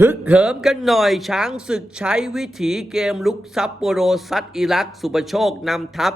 ฮึกเหิมกันหน่อยช้างศึกใช้วิถีเกมลุกซัปโปโรซัดอิรัก สุปโชคนำทัพ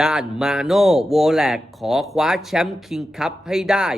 ด้านมาโนโวแลกขอคว้าแชมป์คิงคัพให้ได้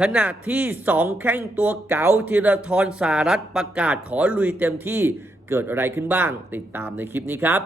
ขณะที่สองแข้งตัวเก๋าธีรทรสารัตประกาศขอลุยเต็มที่เกิดอะไรขึ้นบ้าง ติดตามในคลิปนี้ครับ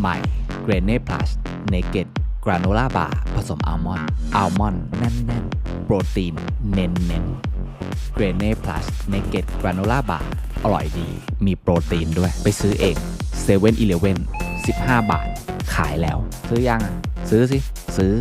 ใหม่เกรเน่พลัสเนเกตกราโนล่าบาร์ผสมอัลมอนด์อัลมอนด์แน่นๆ โปรตีนเน้นๆเกรเน่พลัสเนเกตกราโนล่าบาร์อร่อยดี มีโปรตีนด้วย ไปซื้อเอง7 e เ e ่ e อ15บาท ขายแล้ว ซื้อยังอะ ซื้อสิ ซื้อ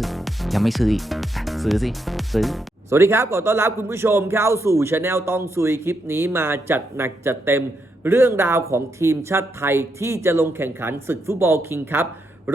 ยังไม่ซื้ออีกอะซื้อสิ ซื้อ สวัสดีครับขอต้อนรับคุณผู้ชมเข้าสู่ช anel ต้องซุยคลิปนี้มาจัดหนักจัดเต็มเรื่องราวของทีมชาติไทยที่จะลงแข่งขันศึกฟุตบอลคิงคัพ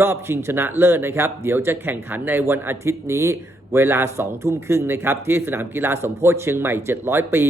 รอบชิงชนะเลิศนะครับ เดี๋ยวจะแข่งขันในวันอาทิตย์นี้ เวลา 2 ทุ่มครึ่งนะครับ ที่สนามกีฬาสมโพธิเชียงใหม่ 700 ปี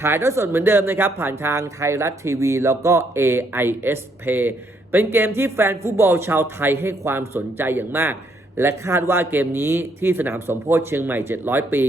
ถ่ายทอดสดเหมือนเดิมนะครับ ผ่านทางไทยรัฐทีวี แล้วก็ AIS Pay เป็นเกมที่แฟนฟุตบอลชาวไทยให้ความสนใจอย่างมาก และคาดว่าเกมนี้ที่สนามสมโพธิเชียงใหม่ 700 ปี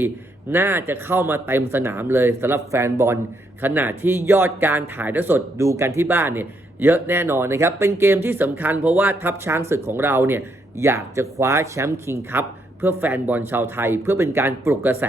น่าจะเข้ามาเต็มสนามเลยสำหรับแฟนบอล ขณะที่ยอดการถ่ายทอดสดดูกันที่บ้านเนี่ยเยอะแน่นอนนะครับ เป็นเกมที่สำคัญเพราะว่าทัพช้างศึกของเราเนี่ยอยากจะคว้าแชมป์คิงคัพเพื่อแฟนบอลชาวไทย เพื่อเป็นการปลุกกระแส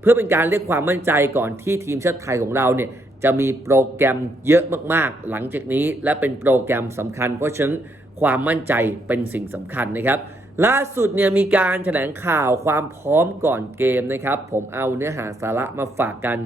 เพื่อเป็นการเรียกความมั่นใจก่อนที่ทีมชาติไทยของเราเนี่ยจะมีโปรแกรมเยอะมากๆ หลังจากนี้และเป็นโปรแกรมสำคัญ เพราะฉะนั้นความมั่นใจเป็นสิ่งสำคัญนะครับ ล่าสุดเนี่ยมีการแถลงข่าวความพร้อมก่อนเกมนะครับ ผมเอาเนื้อหาสาระมาฝากกัน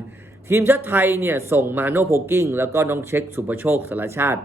ทีมชาติไทยเนี่ยส่งมาโนโพกิ้งแล้วก็น้องเช็คสุประโชคสารชาติ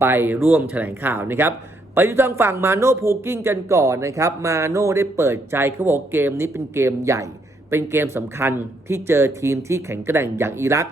ไปร่วมแถลงข่าวนะครับ ไปดูทางฝั่งมาโนโพกิ้งกันก่อนนะครับ มาโนได้เปิดใจเขาบอกเกมนี้เป็นเกมใหญ่ เป็นเกมสำคัญที่เจอทีมที่แข็งแกร่งอย่างอิรัก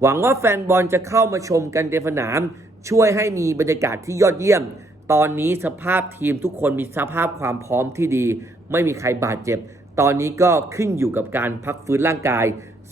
หวังว่าแฟนบอลจะเข้ามาชมกันในสนาม ช่วยให้มีบรรยากาศที่ยอดเยี่ยม ตอนนี้สภาพทีมทุกคนมีสภาพความพร้อมที่ดี ไม่มีใครบาดเจ็บ ตอนนี้ก็ขึ้นอยู่กับการพักฟื้นร่างกาย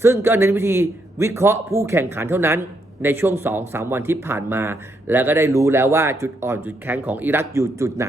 ซึ่งก็เน้นวิธีวิเคราะห์ผู้แข่งขันเท่านั้นในช่วง 2-3 วันที่ผ่านมา แล้วก็ได้รู้แล้วว่าจุดอ่อนจุดแข็งของอิรักอยู่จุดไหน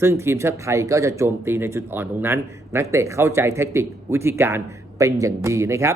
ซึ่งทีมชาติไทยก็จะโจมตีในจุดอ่อนตรงนั้น นักเตะเข้าใจเทคนิควิธีการเป็นอย่างดีนะครับ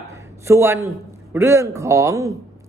ส่วนเรื่องของ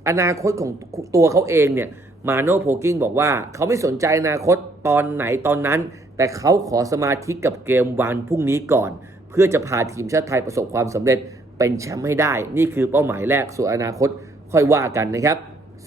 อนาคตของตัวเขาเองเนี่ย มาโนโพกิ้งบอกว่า เขาไม่สนใจอนาคตตอนไหนตอนนั้น แต่เขาขอสมาธิกับเกมวันพรุ่งนี้ก่อน เพื่อจะพาทีมชาติไทยประสบความสำเร็จเป็นแชมป์ให้ได้ นี่คือเป้าหมายแรกส่วนอนาคตค่อยว่ากันนะครับ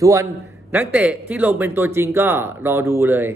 ส่วนนักเตะที่ลงเป็นตัวจริงก็รอดูเลย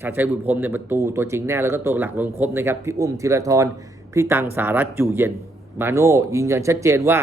ชาชัยบุญพรมในยประตูตัวจริงแน่แล้วก็ตัวหลักลงครบนะครับพี่อุ้มธีรทรพี่ตังสารัตอยู่เย็น มาโน่ยืนยันชัดเจนว่า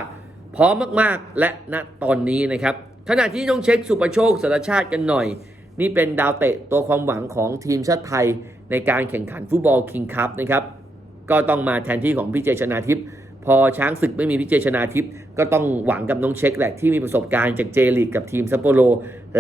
พร้อมมากๆ และณตอนนี้นะครับ ขณะที่ต้องเช็คสุประโชคสารชาติกันหน่อย นี่เป็นดาวเตะตัวความหวังของทีมชาติไทยในการแข่งขันฟุตบอลคิงคัพนะครับก็ต้องมาแทนที่ของพี่เจชนาทิพย์พอช้างศึกไม่มีพี่เจชนาทิพย์ก็ต้องหวังกับน้องเช็คแหละที่มีประสบการณ์จากเจลีกกับทีมซัปโปโร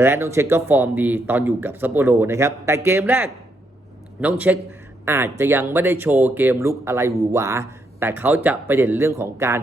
และน้องเช็คก็ฟอร์มดีตอนอยู่กับซัปโปโรนะครับแต่เกมแรกน้องเช็คอาจจะยังไม่ได้โชว์เกมลุกอะไรหวือหวา แต่เขาจะไปเด่นเรื่องของการ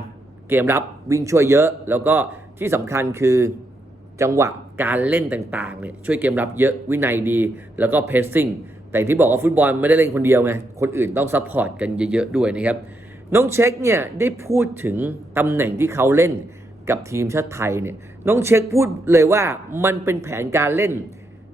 เกมรับวิ่งช่วยเยอะ แล้วก็ที่สำคัญคือ จังหวะการเล่นต่างๆเนี่ยช่วยเกมรับเยอะวินัยดี แล้วก็เพสซิ่งแต่ที่บอกว่าฟุตบอลไม่ได้เล่นคนเดียวไงคนอื่นต้องซัพพอร์ตกันเยอะๆด้วยนะครับน้องเช็คเนี่ยได้พูดถึงตำแหน่งที่เขาเล่นกับทีมชาติไทยเนี่ยน้องเช็คพูดเลยว่ามันเป็นแผนการเล่น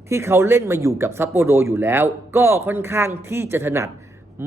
ที่เขาเล่นมาอยู่กับซัปโปโรอยู่แล้ว ก็ค่อนข้างที่จะถนัด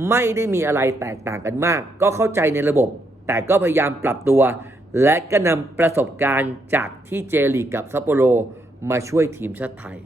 ไม่ได้มีอะไรแตกต่างกันมาก ก็เข้าใจในระบบ แต่ก็พยายามปรับตัว และก็นำประสบการณ์จากที่เจลีกกับซัปโปโรมาช่วยทีมชาติไทย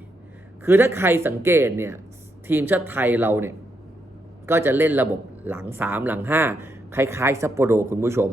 คือถ้าใครสังเกตเนี่ยทีมชาติไทยเราเนี่ยก็จะเล่นระบบหลัง 3 หลัง 5 คล้ายๆซัปโปโรคุณผู้ชม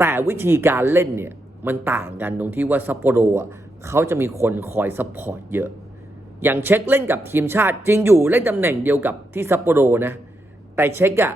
แต่วิธีการเล่นเนี่ยมันต่างกันตรงที่ว่าซัปโปโรอะเขาจะมีคนคอยซัพพอร์ตเยอะ อย่างเช็คเล่นกับทีมชาติจริงอยู่เล่นตำแหน่งเดียวกับที่ซัปโปโรนะ แต่เช็คอะ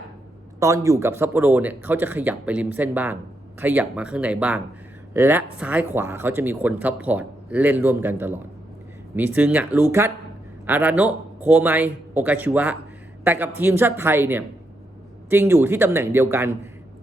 ตอนอยู่กับซัปโปโรเนี่ยเขาจะขยับไปริมเส้นบ้าง ขยับมาข้างในบ้าง และซ้ายขวาเขาจะมีคนซัพพอร์ตเล่นร่วมกันตลอด มีซึงะลูคัสอาราโนะโคไมโอกาชิวะ แต่กับทีมชาติไทยเนี่ยจริงอยู่ที่ตำแหน่งเดียวกัน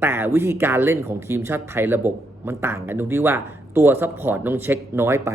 แต่วิธีการเล่นของทีมชาติไทยระบบมันต่างกันตรงที่ว่าตัวซัพพอร์ตน้องเช็คน้อยไป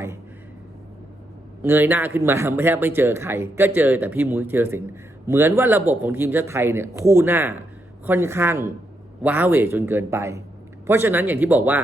เงยหน้าขึ้นมาแทบไม่เจอใคร ก็เจอแต่พี่มุ้ยเจอสินเหมือนว่าระบบของทีมชาติไทยเนี่ยคู่หน้าค่อนข้างว้าเหวจนเกินไป เพราะฉะนั้นอย่างที่บอกว่า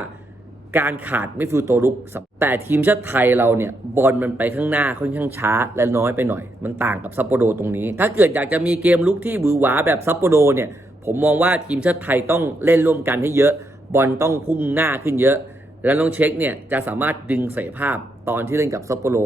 การขาดไม่ฟิลตัวลุก แต่ทีมชาติไทยเราเนี่ยบอลมันไปข้างหน้าค่อนข้างช้าและน้อยไปหน่อย มันต่างกับซัปโปโรตรงนี้ ถ้าเกิดอยากจะมีเกมลุกที่บือหวาแบบซัปโปโรเนี่ย ผมมองว่าทีมชาติไทยต้องเล่นร่วมกันให้เยอะบอลต้องพุ่งหน้าขึ้นเยอะ แล้วน้องเช็คเนี่ยจะสามารถดึงเสรีภาพตอนที่เล่นกับซัปโปโร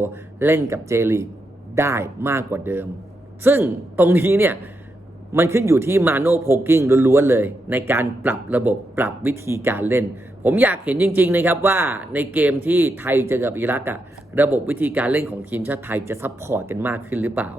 เล่นกับเจลีได้มากกว่าเดิม ซึ่งตรงนี้เนี่ย มันขึ้นอยู่ที่มาโนโพกิ้งล้วนๆเลย ในการปรับระบบปรับวิธีการเล่น ผมอยากเห็นจริง ๆ นะครับว่าในเกมที่ไทยเจอกับอิรักอะระบบวิธีการเล่นของทีมชาติไทยจะซัพพอร์ตกันมากขึ้นหรือเปล่า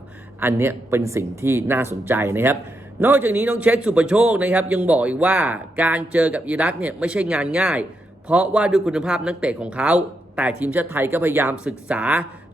อันเนี้ยเป็นสิ่งที่น่าสนใจนะครับ นอกจากนี้น้องเช็คสุประโชคนะครับ ยังบอกอีกว่าการเจอกับอิรักเนี่ยไม่ใช่งานง่าย เพราะว่าด้วยคุณภาพนักเตะของเขาแต่ทีมชาติไทยก็พยายามศึกษา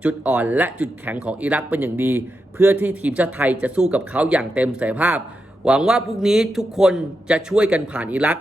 จุดอ่อนและจุดแข็งของอิรักเป็นอย่างดี เพื่อที่ทีมชาติไทยจะสู้กับเขาอย่างเต็มศักยภาพ หวังว่าพรุ่งนี้ทุกคนจะช่วยกันผ่านอิรัก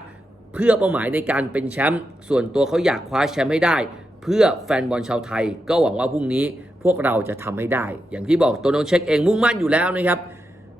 เพื่อเป้าหมายในการเป็นแชมป์ส่วนตัวเขาอยากคว้าแชมป์ให้ได้ เพื่อแฟนบอลชาวไทย ก็หวังว่าพรุ่งนี้พวกเราจะทำให้ได้ อย่างที่บอกตัวน้องเช็คเองมุ่งมั่นอยู่แล้วนะครับ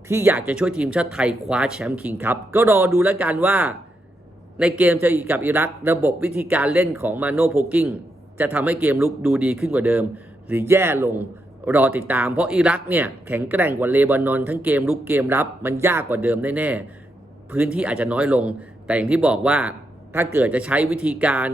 ที่อยากจะช่วยทีมชาติไทยคว้าแชมป์คิงครับก็รอดูแล้วกันว่า ในเกมเจอกับอิรัก ระบบวิธีการเล่นของมาโนโพกิ้งจะทำให้เกมลุกดูดีขึ้นกว่าเดิม หรือแย่ลงรอติดตามเพราะอิรักเนี่ยแข็งแกร่งกว่าเลบานอนทั้งเกมลุกเกมรับ มันยากกว่าเดิมแน่ๆพื้นที่อาจจะน้อยลง แต่อย่างที่บอกว่าถ้าเกิดจะใช้วิธีการ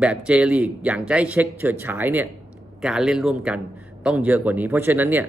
แบบเจลีกอย่างให้เช็คเฉิดฉายเนี่ยการเล่นร่วมกันต้องเยอะกว่านี้ เพราะฉะนั้นเนี่ย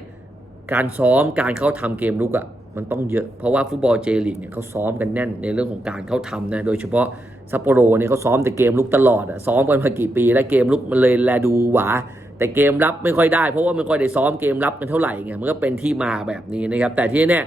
การซ้อมการเข้าทำเกมลุกอะ่ะมันต้องเยอะเพราะว่าฟุตบอลเจลีกเนี่ยเขาซ้อมกันแน่นในเรื่องของการเข้าทำนะโดยเฉพาะซัปโปโรเนี่ยเขาซ้อมแต่เกมลุกตลอดอะ่ะซ้อมกันมากี่ปี แล้วเกมลุกมันเลยแลดูหวา แต่เกมรับไม่ค่อยได้เพราะว่าไม่ค่อยได้ซ้อมเกมรับกันเท่าไหร่ไงมันก็เป็นที่มาแบบนี้นะครับ แต่ที่แน่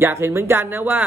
อยากเห็นเหมือนกันนะว่า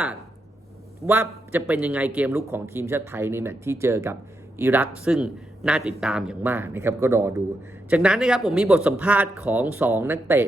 ว่าจะเป็นยังไงเกมลุกของทีมชาติไทยในแมตช์ที่เจอกับอิรักซึ่งน่าติดตามอย่างมากนะครับก็รอดู จากนั้นนะครับผมมีบทสัมภาษณ์ของ 2 นักเตะ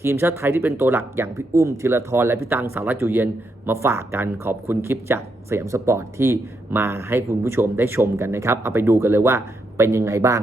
ทีมชาติไทยที่เป็นตัวหลักอย่างพี่อุ้มธีรทรและพี่ตังสารัตอยู่เย็นมาฝากกันขอบคุณคลิปจากสยามสปอร์ตที่มาให้คุณผู้ชมได้ชมกันนะครับ เอาไปดูกันเลยว่าเป็นยังไงบ้าง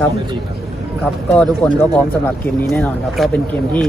ครับครับก็ทุกคนก็พร้อมสำหรับเกมนี้แน่นอนครับ ก็เป็นเกมที่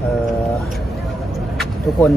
เอ่อทุกคน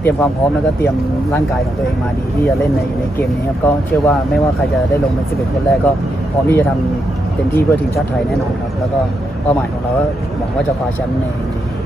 เตรียมความพร้อมแล้วก็เตรียมร่างกายของตัวเองมาดีที่จะเล่นในในเกมนี้ครับก็เชื่อว่าไม่ว่าใครจะได้ลงเป็น11คนแรกก็พร้อมที่จะทำเต็มที่เพื่อทีมชาติไทยแน่นอนครับ แล้วก็เป้าหมายของเราก็หวังว่าจะคว้าแชมป์ใน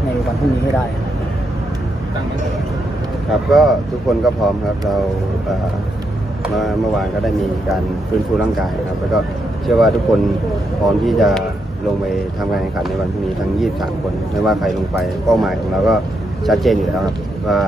ในวันพรุ่งนี้ให้ได้ครับก็ทุกคนก็พร้อมครับเรา เอ่อเมื่อเมื่อวานก็ได้มีการฟื้นฟูร่างกายครับ แล้วก็เชื่อว่าทุกคนพร้อมที่จะลงไปทำการแข่งขันในวันพรุ่งนี้ทั้ง 23 คน ไม่ว่าใครลงไปเป้าหมายของเราก็ชัดเจนอยู่แล้วครับว่า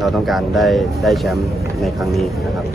เราต้องการได้ได้แชมป์ในครั้งนี้นะครับ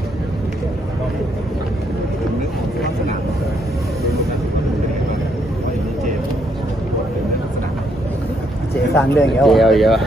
เจสร้างเรื่องเยอะเยอะเยอะ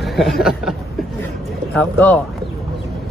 ครับก็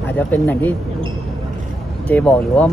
อาจจะเป็นอย่างที่ เจบอกหรือว่า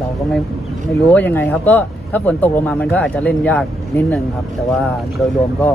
เราก็ไม่ไม่รู้ว่ายังไงครับ ก็ถ้าฝนตกลงมามันก็อาจจะเล่นยากนิดนึงครับ แต่ว่าโดยรวมก็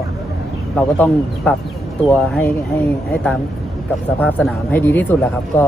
เราก็ต้องปรับตัวให้ให้ให้ตามกับสภาพสนามให้ดีที่สุดแหละครับ ก็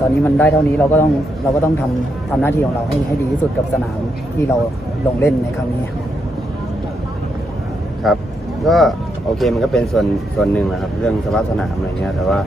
ตอนนี้มันได้เท่านี้เราก็ต้องเราก็ต้องทำทำหน้าที่ของเราให้ให้ดีที่สุดกับสนามที่เราลงเล่นในครั้งนี้ครับก็ โอเคมันก็เป็นส่วนส่วนหนึ่งนะครับ เรื่องสภาพสนามอะไรเงี้ย แต่ว่า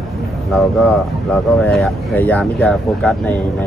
เราก็เราก็พยายามที่จะโฟกัสในใน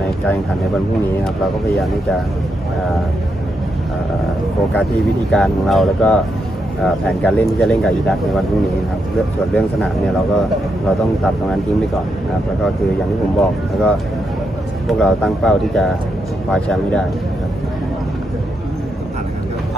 ในการแข่งขันในวันพรุ่งนี้ครับ เราก็พยายามที่จะโฟกัสที่วิธีการของเราแล้วก็แผนการเล่นที่จะเล่นกับอีรักในวันพรุ่งนี้นะครับเรื่องส่วนเรื่องสนามเนี่ยเราก็เราต้องตัดตรงนั้นทิ้งไปก่อนนะครับแล้วก็คืออย่างที่ผมบอก แล้วก็พวกเราตั้งเป้าที่จะคว้าแชมป์ให้ได้ครับครับ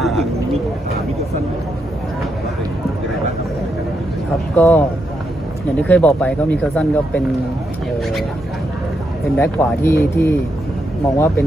ก็ ก็อย่างที่เคยบอกไปก็มีเคอร์ซันก็เป็นเออเป็นแบ็คขวาที่ที่มองว่าเป็น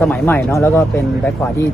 สมัยใหม่เนาะแล้วก็เป็นแบ็คขวาที่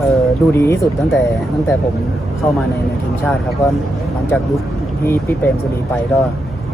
เออดูดีที่สุดตั้งแต่ตั้งแต่ผมเข้ามาในในทีมชาติครับก็หลังจากยุคที่พี่เปรมสุรีไปก็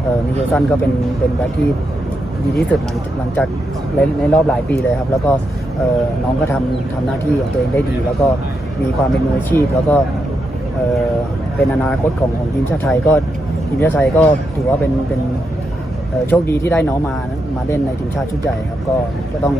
เออมีเคอร์ซันก็เป็นเป็นแบ็คที่ดีที่สุดหลังหลังจากในในรอบหลายปีเลยครับ แล้วก็เออน้องก็ทำทำหน้าที่ของตัวเองได้ดี แล้วก็มีความเป็นมืออาชีพ แล้วก็ เอ่อเป็นอนาคตของของทีมชาติไทยก็ทีมชาติไทยก็ถือว่าเป็นเป็นเอ่อโชคดีที่ได้น้องมามาเล่นในทีมชาติชุดใหญ่ครับ ก็ก็ต้อง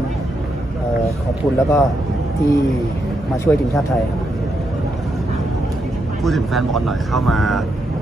เออขอบคุณแล้วก็ที่มาช่วยทีมชาติไทยครับพูดถึงแฟนบอลหน่อยเข้ามา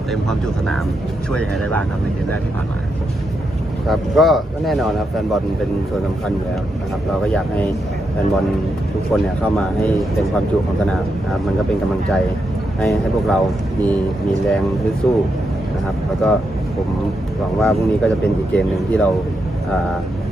เต็มความจุสนามช่วยยังไงได้บ้างครับในเกมแรกที่ผ่านมาครับก็ก็แน่นอนครับแฟนบอลเป็นส่วนสำคัญอยู่แล้วนะครับ เราก็อยากให้แฟนบอลทุกคนเนี่ยเข้ามาให้เต็มความจุของสนามนะครับมันก็เป็นกำลังใจ ให้ให้พวกเรามีมีแรงฮึดสู้นะครับ แล้วก็ผมหวังว่าพรุ่งนี้ก็จะเป็นอีกเกมหนึ่งที่เรา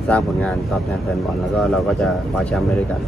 สร้างผลงานตอบแทนแฟนบอลแล้วก็เราก็จะคว้าแชมป์ได้ด้วยกัน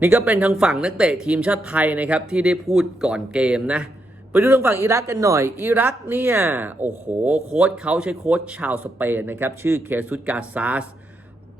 นี่ก็เป็นทางฝั่งนักเตะทีมชาติไทยนะครับที่ได้พูดก่อนเกมนะไปดูทางฝั่งอิรักกันหน่อย อิรักเนี่ยโอ้โหโค้ชเขาใช้โค้ชชาวสเปนนะครับชื่อเคซุสกาซาส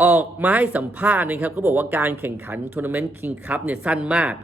ออกมาให้สัมภาษณ์นะครับก็บอกว่าการแข่งขันทัวร์นาเมนต์คิงคัพเนี่ยสั้นมาก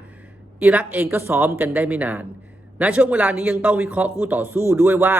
อิรักเองก็ซ้อมกันได้ไม่นานณช่วงเวลานี้ยังต้องวิเคราะห์คู่ต่อสู้ด้วยว่า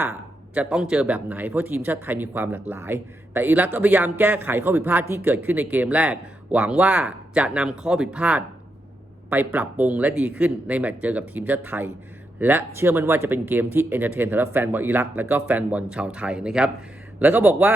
จะต้องเจอแบบไหนเพราะทีมชาติไทยมีความหลากหลาย แต่อิรักก็พยายามแก้ไขข้อผิดพลาดที่เกิดขึ้นในเกมแรก หวังว่าจะนำข้อผิดพลาดไปปรับปรุงและดีขึ้นในแมตช์เจอกับทีมชาติไทย และเชื่อมั่นว่าจะเป็นเกมที่เอนเตอร์เทนสำหรับแฟนบอลอิรักและก็แฟนบอลชาวไทยนะครับแล้วก็บอกว่า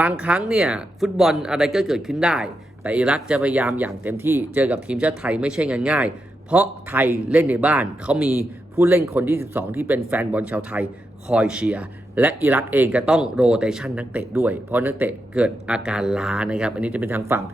บางครั้งเนี่ยฟุตบอลอะไรก็เกิดขึ้นได้ แต่อิรักจะพยายามอย่างเต็มที่เจอกับทีมชาติไทยไม่ใช่งานง่าย เพราะไทยเล่นในบ้าน เขามีผู้เล่นคนที่ 12 ที่เป็นแฟนบอลชาวไทยคอยเชียร์และอิรักเองก็ต้องโรเตชันนักเตะด้วย เพราะนักเตะเกิดอาการล้านะครับ อันนี้จะเป็นทางฝั่ง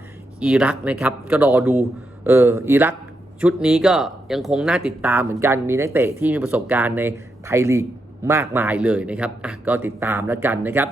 อิรักนะครับก็รอดูเอออิรักชุดนี้ก็ยังคงน่าติดตามเหมือนกันมีนักเตะที่มีประสบการณ์ในไทยลีกมากมายเลยนะครับอะก็ติดตามแล้วกันนะครับ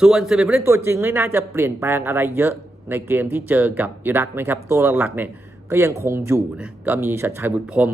ส่วนสิบเอ็ดผู้เล่นตัวจริงไม่น่าจะเปลี่ยนแปลงอะไรเยอะในเกมที่เจอกับอิรักนะครับ ตัวหลักๆเนี่ย ก็ยังคงอยู่นะก็มีชัดชัยบุตรพรม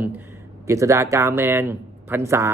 กฤษดากาแมน พันษา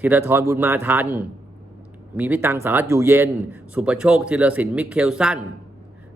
ธีรทรบุญมาทัน มีพิตังสารัตอยู่เย็น สุประโชคธีรศิลป์มิเคลสัน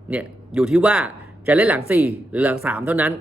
เนี่ยอยู่ที่ว่าจะเล่นหลัง 4 หรือหลัง 3 เท่านั้น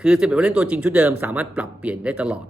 คือ11ผู้เล่นตัวจริงชุดเดิมสามารถปรับเปลี่ยนได้ตลอด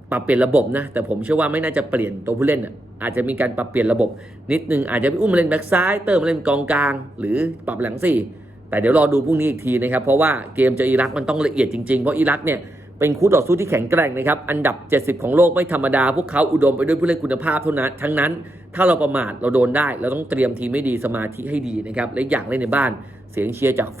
ปรับเปลี่ยนระบบนะ แต่ผมเชื่อว่าไม่น่าจะเปลี่ยนตัวผู้เล่นอะอาจจะมีการปรับเปลี่ยนระบบ นิดนึงอาจจะไปอุ้มมาเล่นแบ็กซ้ายเติมมาเล่นกองกลาง หรือปรับหลัง4 แต่เดี๋ยวรอดูพรุ่งนี้อีกทีนะครับ เพราะว่าเกมเจออิรักมันต้องละเอียดจริงๆ เพราะอิรักเนี่ยเป็นคู่ต่อสู้ที่แข็งแกร่งนะครับ อันดับ 70 ของโลกไม่ธรรมดา พวกเขาอุดมไปด้วยผู้เล่นคุณภาพเท่านั้น ทั้งนั้น ถ้าเราประมาทเราโดนได้ เราต้องเตรียมทีมไม่ดีสมาธิให้ดีนะครับ และอย่างเล่นในบ้าน เสียงเชียร์จากแฟ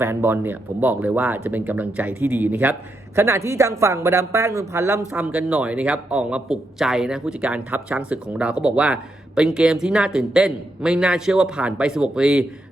นบอลเนี่ยผมบอกเลยว่าจะเป็นกำลังใจที่ดีนะครับ ขณะที่ทางฝั่งมาดามแป้งนวลพันล่ำซำกันหน่อยนะครับ ออกมาปลุกใจนะผู้จัดการทัพช้างศึกของเราก็บอกว่า เป็นเกมที่น่าตื่นเต้น ไม่น่าเชื่อว่าผ่านไป 16 ปี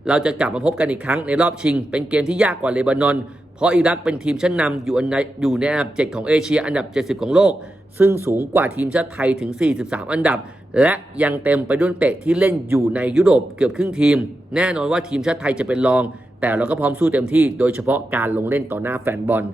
เราจะกลับมาพบกันอีกครั้งในรอบชิง เป็นเกมที่ยากกว่าเลบานอน เพราะอิรักเป็นทีมชั้นนำอยู่ในอยู่ในอันดับ 7 ของเอเชียอันดับ 70 ของโลก ซึ่งสูงกว่าทีมชาติไทยถึง 43 อันดับ และยังเต็มไปด้วยเตะที่เล่นอยู่ในยุโรปเกือบครึ่งทีม แน่นอนว่าทีมชาติไทยจะเป็นรอง แต่เราก็พร้อมสู้เต็มที่ โดยเฉพาะการลงเล่นต่อหน้าแฟนบอล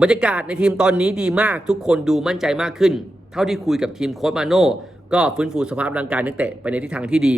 บรรยากาศในทีมตอนนี้ดีมากทุกคนดูมั่นใจมากขึ้น เท่าที่คุยกับทีมโค้ชมาโน่ ก็ฟื้นฟูสภาพร่างกายนักเตะไปในทิศทางที่ดี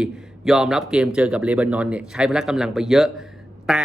ยอมรับเกมเจอกับเลบานอนเนี่ยใช้พละกำลังไปเยอะ แต่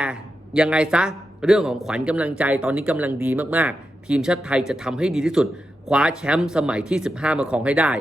ยังไงซะเรื่องของขวัญกำลังใจตอนนี้กำลังดีมากๆ ทีมชาติไทยจะทำให้ดีที่สุด คว้าแชมป์สมัยที่ 15 มาครองให้ได้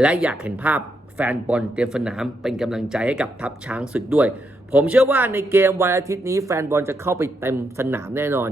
และอยากเห็นภาพแฟนบอลเต็มสนามเป็นกำลังใจให้กับทัพช้างศึกด้วย ผมเชื่อว่าในเกมวันอาทิตย์นี้แฟนบอลจะเข้าไปเต็มสนามแน่นอน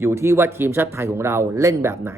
อยู่ที่ว่าทีมชาติไทยของเราเล่นแบบไหน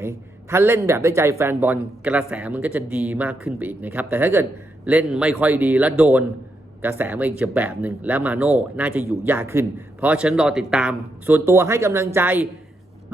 ถ้าเล่นแบบได้ใจแฟนบอลกระแสมันก็จะดีมากขึ้นไปอีกนะครับ แต่ถ้าเกิดเล่นไม่ค่อยดีแล้วโดนกระแสมาอีกแบบหนึ่งและมาโน่น่าจะอยู่ยากขึ้น เพราะฉันรอติดตาม ส่วนตัวให้กำลังใจ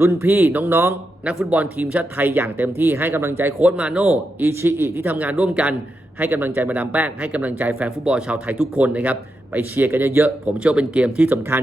รุ่นพี่น้องๆ นักฟุตบอลทีมชาติไทยอย่างเต็มที่ให้กำลังใจโค้ชมาโน่อิชิอิที่ทำงานร่วมกัน ให้กำลังใจมาดามแป้งให้กำลังใจแฟนฟุตบอลชาวไทยทุกคนนะครับไปเชียร์กันเยอะๆผมเชื่อเป็นเกมที่สำคัญ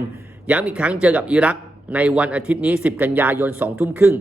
ย้ำอีกครั้งเจอกับอิรักในวันอาทิตย์นี้ 10 กันยายน2ทุ่มครึ่ง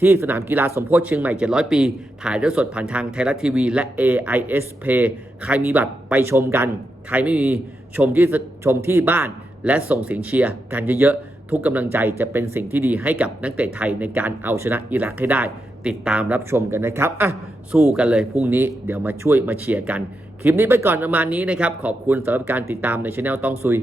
ที่สนามกีฬาสมโพธิเชียงใหม่ 700 ปี ถ่ายด้วยสดผ่านทางไทยรัฐทีวี และ AIS Pay ใครมีบัตรไปชมกัน ใครไม่มีชมที่ชมที่บ้าน และส่งเสียงเชียร์กันเยอะๆ ทุกกำลังใจจะเป็นสิ่งที่ดีให้กับนักเตะไทยในการเอาชนะอิรักให้ได้ ติดตามรับชมกันนะครับอะสู้กันเลยพรุ่งนี้เดี๋ยวมาช่วยมาเชียร์กัน ลิปนี้ไปก่อนประมาณนี้นะครับ ขอบคุณสำหรับการติดตามในช anel ต้องซุย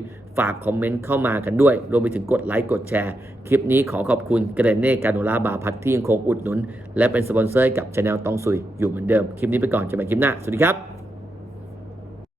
ฝากคอมเมนต์เข้ามากันด้วย รวมไปถึงกดไลค์กดแชร์ คลิปนี้ขอขอบคุณเกรเน่กาโนลาบาพัทที่ยังคงอุดหนุน และเป็นสปอนเซอร์ให้กับช anel ต้องซุยอยู่เหมือนเดิม คลิปนี้ไปก่อนจะไปคลิปหน้า สวัสดีครับ